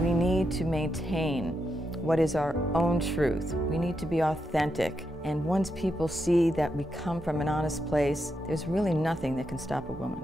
We need to maintain what is our own truth. We need to be authentic. And once people see that we come from an honest place, there's really nothing that can stop a woman.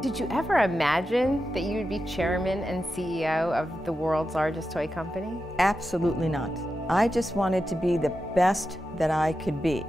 Did you ever imagine that you would be chairman and CEO of the world's largest toy company? Absolutely not. I just wanted to be the best that I could be.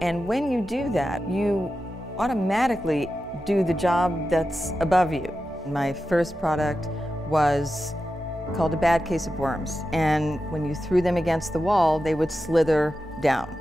And when you do that, you automatically do the job that's above you. My first product was called a bad case of worms. And when you threw them against the wall, they would slither down.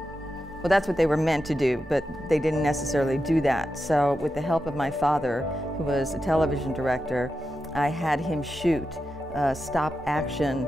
Well, that's what they were meant to do, but they didn't necessarily do that. So with the help of my father, who was a television director, I had him shoot a stop action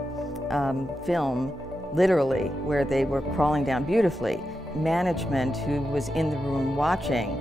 um, film, literally, where they were crawling down beautifully. Management, who was in the room watching,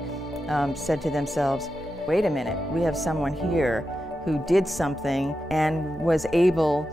um, said to themselves, wait a minute, we have someone here who did something and was able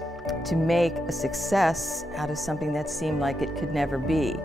to make a success out of something that seemed like it could never be.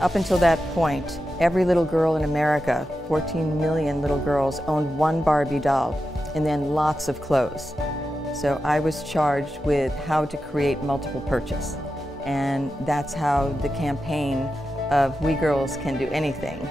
Up until that point, every little girl in America, 14 million little girls, owned one Barbie doll and then lots of clothes. So I was charged with how to create multiple purchase. And that's how the campaign of We Girls Can Do Anything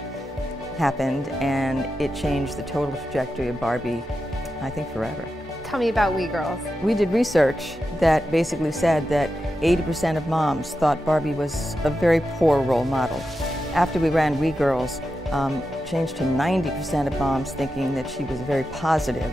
happened and it changed the total trajectory of Barbie, I think forever. Tell me about We Girls. We did research that basically said that 80% of moms thought Barbie was a very poor role model. After we ran We Girls, um, changed to 90% of moms thinking that she was a very positive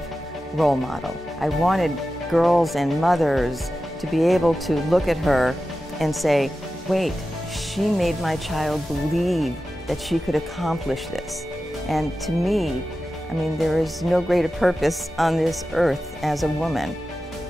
role model. I wanted girls and mothers to be able to look at her and say, wait, she made my child believe that she could accomplish this. And to me, I mean, there is no greater purpose on this earth as a woman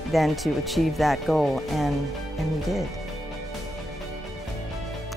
than to achieve that goal, and, and we did.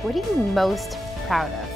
What are you most proud of?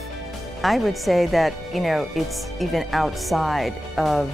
I would say that, you know, it's even outside of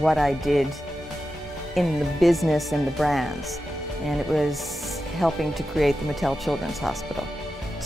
what I did in the business and the brands, and it was helping to create the Mattel Children's Hospital.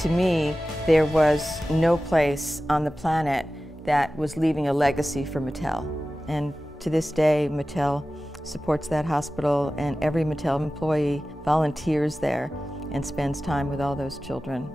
To me, there was no place on the planet that was leaving a legacy for Mattel. And to this day, Mattel supports that hospital and every Mattel employee volunteers there and spends time with all those children.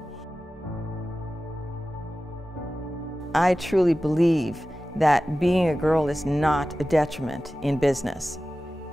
I truly believe that being a girl is not a detriment in business.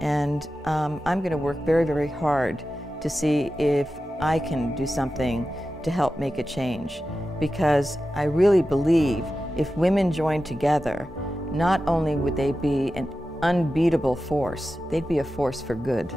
And um, I'm going to work very, very hard to see if I can do something to help make a change. Because I really believe if women join together, not only would they be an unbeatable force, they'd be a force for good.